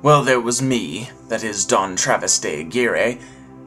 Well, there was me, that is Don Travis de Aguirre,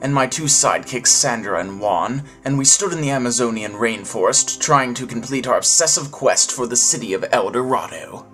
and my two sidekicks Sandra and Juan, and we stood in the Amazonian rainforest trying to complete our obsessive quest for the city of El Dorado.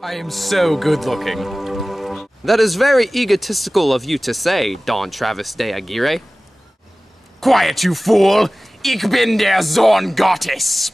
I am so good looking. That is very egotistical of you to say, Don Travis de Aguirre. Quiet, you fool! Ich bin der Zorn Gottes!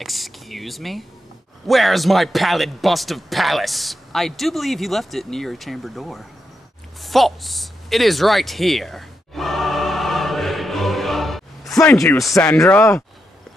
Excuse me? Where's my pallid bust of Pallas? I do believe he left it near your chamber door. False. It is right here. Thank you, Sandra!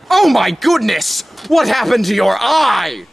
Oh my goodness! What happened to your eye?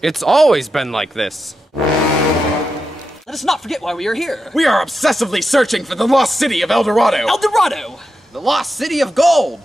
It's always been like this. Let us not forget why we are here. We are obsessively searching for the lost city of El Dorado! El Dorado! The lost city of gold!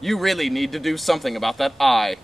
You really need to do something about that eye.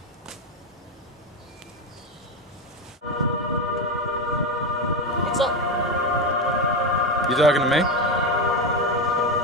You talking to me?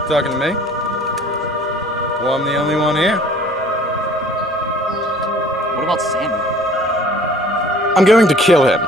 Talking to me? Well, I'm the only one here. What about Sandra? I'm going to kill him.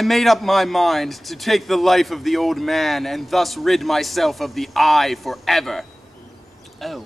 I made up my mind to take the life of the old man and thus rid myself of the eye forever. Oh.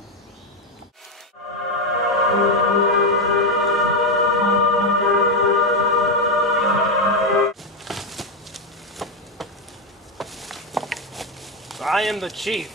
I am the chief.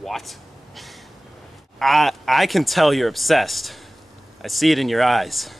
What? I I can tell you're obsessed. I see it in your eyes.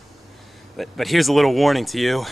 But but here's a little warning to you.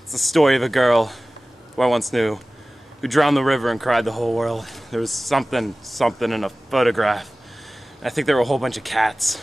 It's the story of a girl who I once knew, who drowned the river and cried the whole world. There was something something in a photograph. I think there were a whole bunch of cats.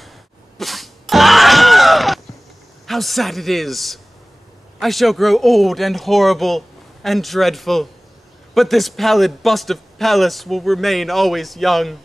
How sad it is. I shall grow old and horrible and dreadful. But this pallid bust of Pallas will remain always young.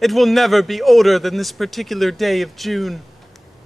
It will never be older than this particular day of June.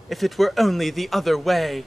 If it were only the other way.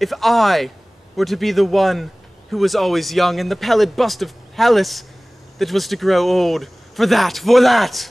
If I were to be the one who was always young and the pallid bust of Pallas that was to grow old, for that, for that,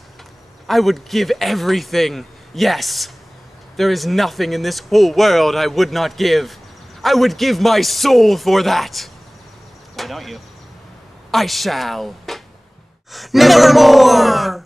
I would give everything. Yes, there is nothing in this whole world I would not give. I would give my soul for that. Why don't you? I shall. Nevermore!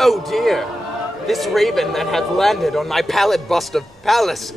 Oh dear, this raven that hath landed on my pallid bust of Pallas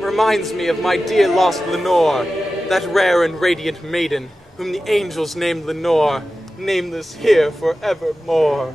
reminds me of my dear lost Lenore, that rare and radiant maiden whom the angels named Lenore, nameless here forevermore.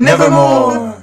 Nevermore!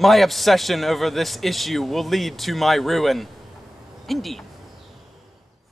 My obsession over this issue will lead to my ruin. Indeed.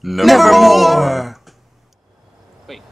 Nevermore! Wait.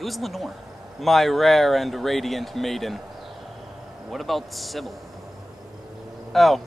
It was Lenore? My rare and radiant maiden. What about Sybil? Oh,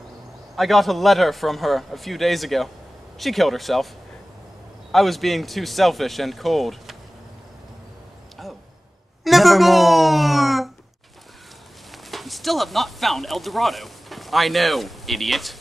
I got a letter from her a few days ago. She killed herself. I was being too selfish and cold. Oh. Nevermore! Still have not found El Dorado. I know, idiot.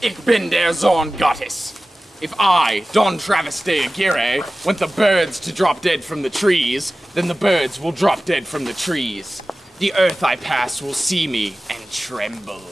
Ich bin der Zorn Gottes. If I, Don Travis de Aguirre, want the birds to drop dead from the trees, then the birds will drop dead from the trees. The earth I pass will see me and tremble.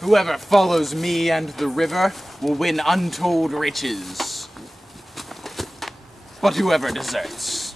Whoever follows me and the river will win untold riches. But whoever deserts.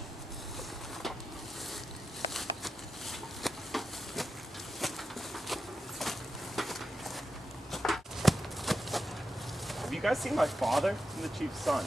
Guys seen my father? I'm the chief's son.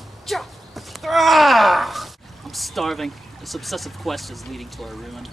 Ah! I'm starving. This obsessive quest is leading to our ruin.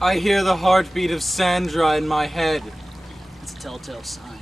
I hear the heartbeat of Sandra in my head. It's a telltale sign.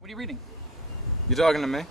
What are you reading? You talking to me?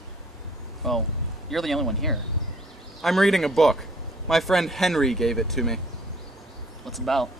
Well, you're the only one here. I'm reading a book. My friend Henry gave it to me. What's about?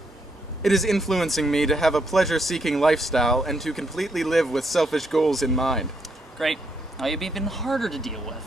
It is influencing me to have a pleasure seeking lifestyle and to completely live with selfish goals in mind. Great. Now you'd be even harder to deal with.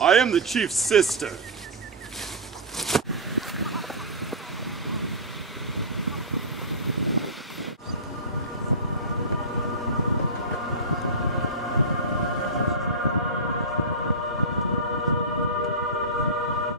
I am the chief's sister.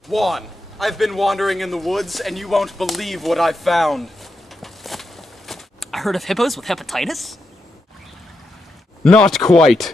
Juan, I've been wandering in the woods and you won't believe what I've found. I heard of hippos with hepatitis? Not quite.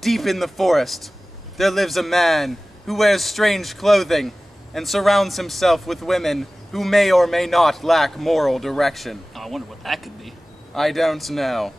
Deep in the forest, there lives a man who wears strange clothing and surrounds himself with women who may or may not lack moral direction. I wonder what that could be. I don't know.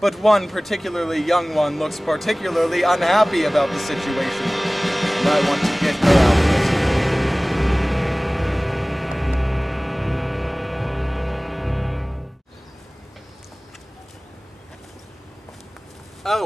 But one particularly young one looks particularly unhappy about the situation. And I want to get her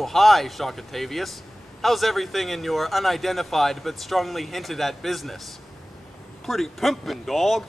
Oh, hi, Shockotavius. How's everything in your unidentified but strongly hinted at business? Pretty pimpin', dog.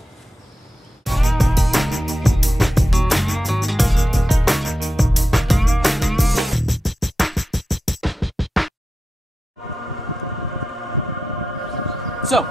So,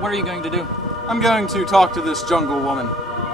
what are you going to do? I'm going to talk to this jungle woman.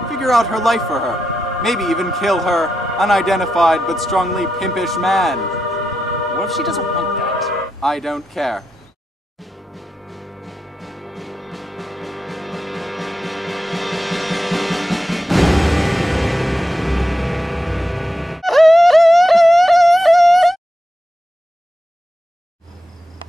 Figure out her life for her. Maybe even kill her unidentified but strongly pimpish man. What if she doesn't want that? I don't care.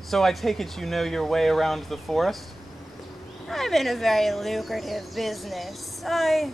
So I take it you know your way around the forest? I'm in a very lucrative business. I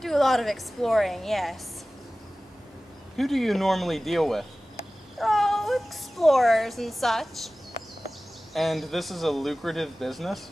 do a lot of exploring, yes. Who do you normally deal with? Explorers and such. And this is a lucrative business?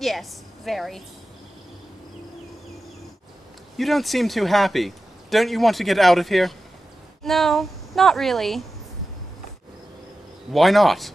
Yes, very. You don't seem too happy. Don't you want to get out of here? No, not really. Why not?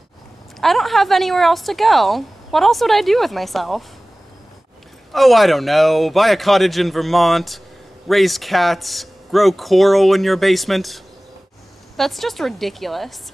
I don't have anywhere else to go. What else would I do with myself? Oh, I don't know. Buy a cottage in Vermont, raise cats, grow coral in your basement. That's just ridiculous.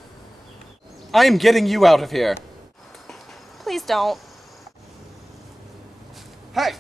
I am getting you out of here. Please don't. Hey,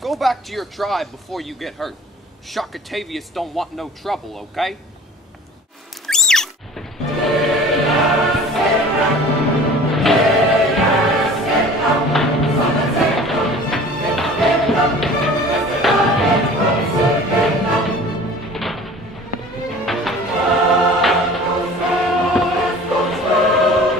go back to your tribe before you get hurt. Shockotavius don't want no trouble, okay?